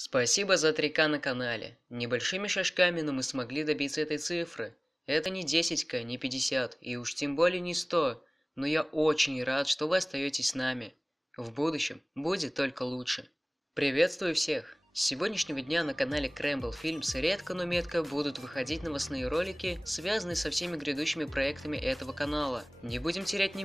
Спасибо за 3К на канале. Небольшими шажками, но мы смогли добиться этой цифры. Это не 10К, не 50, и уж тем более не 100, но я очень рад, что вы остаетесь с нами. В будущем будет только лучше. Приветствую всех! С сегодняшнего дня на канале Крэмбл Films редко, но метко будут выходить новостные ролики, связанные со всеми грядущими проектами этого канала. Не будем терять ни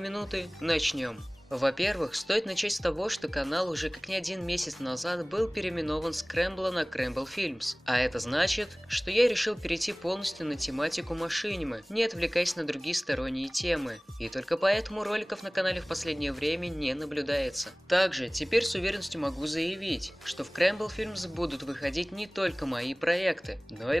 минуты, начнем! Во-первых, стоит начать с того, что канал уже как не один месяц назад был переименован с Крэмбла на Крэмбл Films, а это значит, что я решил перейти полностью на тематику машинимы, не отвлекаясь на другие сторонние темы, и только поэтому роликов на канале в последнее время не наблюдается. Также теперь с уверенностью могу заявить, что в Крэмбл Films будут выходить не только мои проекты, но и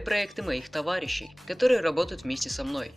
проекты моих товарищей, которые работают вместе со мной.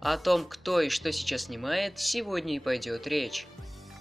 О том, кто и что сейчас снимает, сегодня и пойдет речь.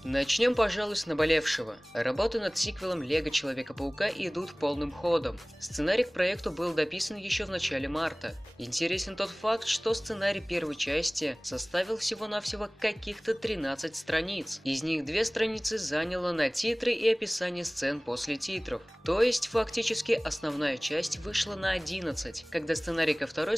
Начнем, пожалуй, с наболевшего. Работы над сиквелом Лего Человека-паука идут полным ходом. Сценарий к проекту был дописан еще в начале марта. Интересен тот факт, что сценарий первой части составил всего-навсего каких-то 13 страниц. Из них две страницы заняло на титры и описание сцен после титров. То есть, фактически, основная часть вышла на 11, когда сценарий ко второй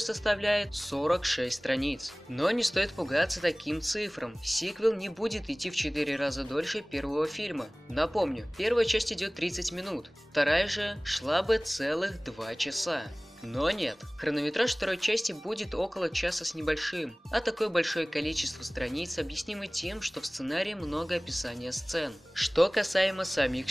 составляет 46 страниц. Но не стоит пугаться таким цифрам. Сиквел не будет идти в 4 раза дольше первого фильма. Напомню, первая часть идет 30 минут, вторая же шла бы целых 2 часа. Но нет, хронометраж второй части будет около часа с небольшим, а такое большое количество страниц объяснимо тем, что в сценарии много описания сцен. Что касаемо самих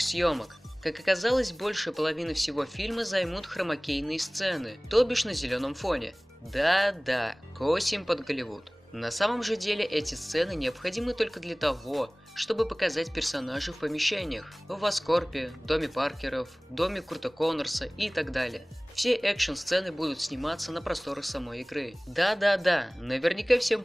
съемок, как оказалось, большая половина всего фильма займут хромакейные сцены, то бишь на зеленом фоне. Да-да, косим под Голливуд. На самом же деле эти сцены необходимы только для того, чтобы показать персонажей в помещениях, в Аскорпе, доме Паркеров, доме Курта Коннорса и так далее. Все экшн-сцены будут сниматься на просторах самой игры. Да-да-да, наверняка всем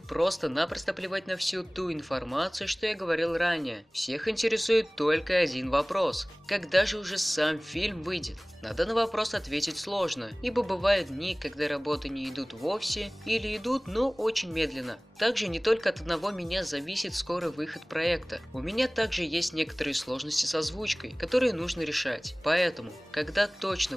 просто-напросто плевать на всю ту информацию, что я говорил ранее. Всех интересует только один вопрос. Когда же уже сам фильм выйдет? На данный вопрос ответить сложно, ибо бывают дни, когда работы не идут вовсе, или идут, но очень медленно. Также не только от одного меня зависит скорый выход проекта. У меня также есть некоторые сложности с озвучкой, которые нужно решать. Поэтому, когда точно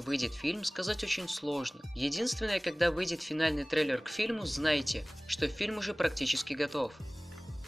выйдет фильм, сказать очень сложно. Единственное, когда выйдет финальный трейлер к фильму, знайте, что фильм уже практически готов.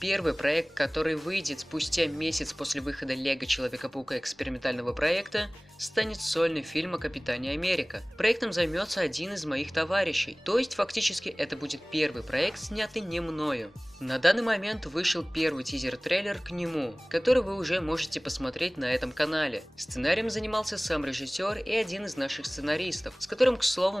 Первый проект, который выйдет спустя месяц после выхода Лего Человека-паука экспериментального проекта, станет сольный фильм о Капитане Америка. Проектом займется один из моих товарищей, то есть фактически это будет первый проект, снятый не мною. На данный момент вышел первый тизер-трейлер к нему, который вы уже можете посмотреть на этом канале. Сценарием занимался сам режиссер и один из наших сценаристов, с которым, к слову,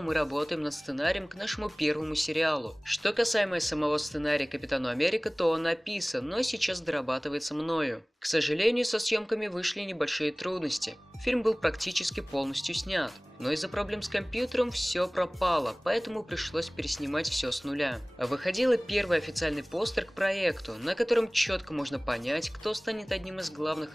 мы работаем над сценарием к нашему первому сериалу. Что касаемо самого сценария Капитану Америка, то он написан, но сейчас дорабатывается мною. К сожалению, со съемками вышли небольшие трудности. Фильм был практически полностью снят, но из-за проблем с компьютером все пропало, поэтому пришлось переснимать все с нуля. Выходил первый официальный постер к проекту, на котором четко можно понять, кто станет одним из главных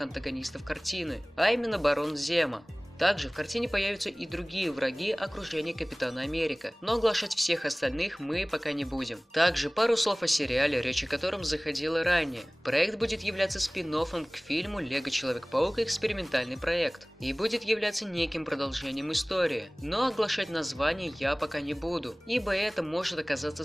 антагонистов картины, а именно Барон Зема. Также в картине появятся и другие враги окружения Капитана Америка, но оглашать всех остальных мы пока не будем. Также пару слов о сериале, речь о котором заходила ранее. Проект будет являться спин к фильму «Лего Человек-паук. Экспериментальный проект» и будет являться неким продолжением истории, но оглашать название я пока не буду, ибо это может оказаться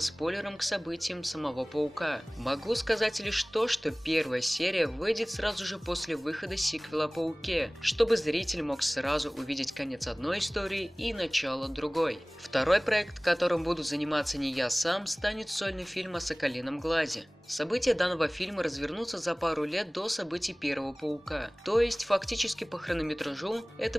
спойлером к событиям самого Паука. Могу сказать лишь то, что первая серия выйдет сразу же после выхода сиквела Пауке, чтобы зритель мог сразу сразу увидеть конец одной истории и начало другой. Второй проект, которым буду заниматься не я сам, станет сольный фильм о Соколином Глазе. События данного фильма развернутся за пару лет до событий Первого Паука. То есть, фактически по хронометражу, это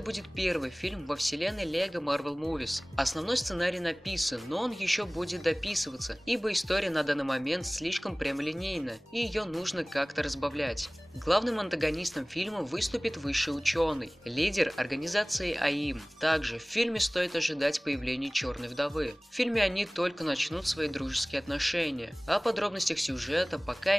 будет первый фильм во вселенной Lego Marvel Movies. Основной сценарий написан, но он еще будет дописываться, ибо история на данный момент слишком прямолинейна, и ее нужно как-то разбавлять. Главным антагонистом фильма выступит высший ученый, лидер организации АИМ. Также в фильме стоит ожидать появления Черной Вдовы. В фильме они только начнут свои дружеские отношения. О подробностях сюжета пока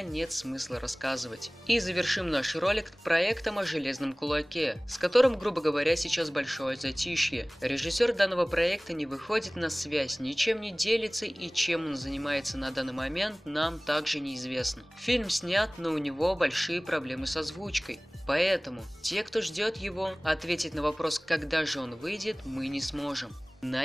нет смысла рассказывать. И завершим наш ролик проектом о Железном Кулаке, с которым, грубо говоря, сейчас большое затишье. Режиссер данного проекта не выходит на связь, ничем не делится и чем он занимается на данный момент нам также неизвестно. Фильм снят, но у него большие проблемы с озвучкой. Поэтому те, кто ждет его, ответить на вопрос, когда же он выйдет, мы не сможем. На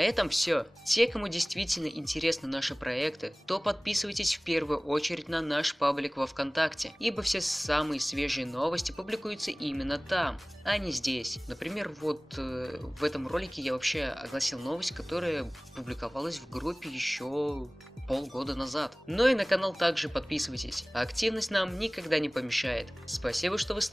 этом все. Те, кому действительно интересны наши проекты, то подписывайтесь в первую очередь на наш паблик во Вконтакте, ибо все самые свежие новости публикуются именно там, а не здесь. Например, вот э, в этом ролике я вообще огласил новость, которая публиковалась в группе еще полгода назад. Но и на канал также подписывайтесь, активность нам никогда не помешает. Спасибо, что вы с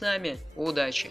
нами, удачи!